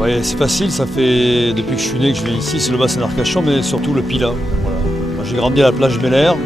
Ouais, c'est facile, ça fait depuis que je suis né que je viens ici, c'est le bassin d'Arcachon, mais surtout le Pila. Voilà. J'ai grandi à la plage Mélaire,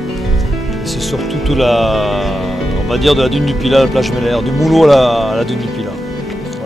c'est surtout toute la, on va dire de la dune du Pila à la plage Mélaire, du Moulot à la, dune du Pila.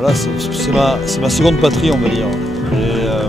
Voilà, c'est ma, ma seconde patrie, on va dire. Euh,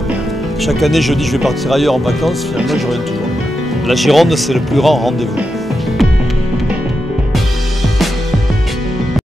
chaque année, je dis je vais partir ailleurs en vacances, finalement, je reviens toujours. La Gironde, c'est le plus grand rendez-vous.